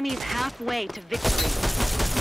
enemies halfway to victory.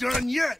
done yet.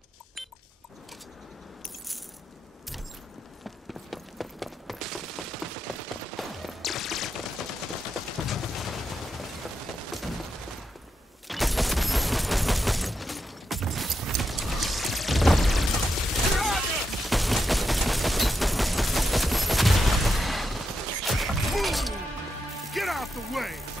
Get out the way!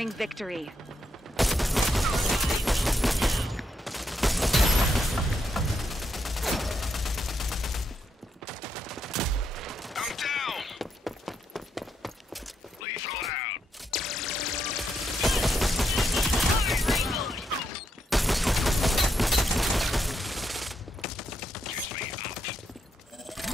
nearing victory.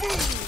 Move!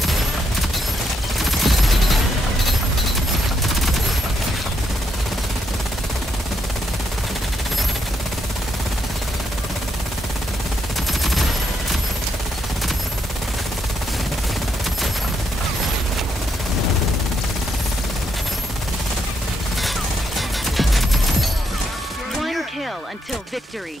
Kill until victory.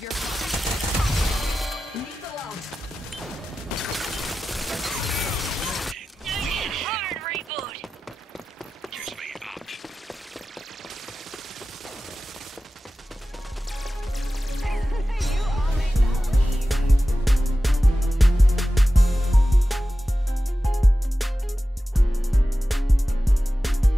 You're fine. Leave.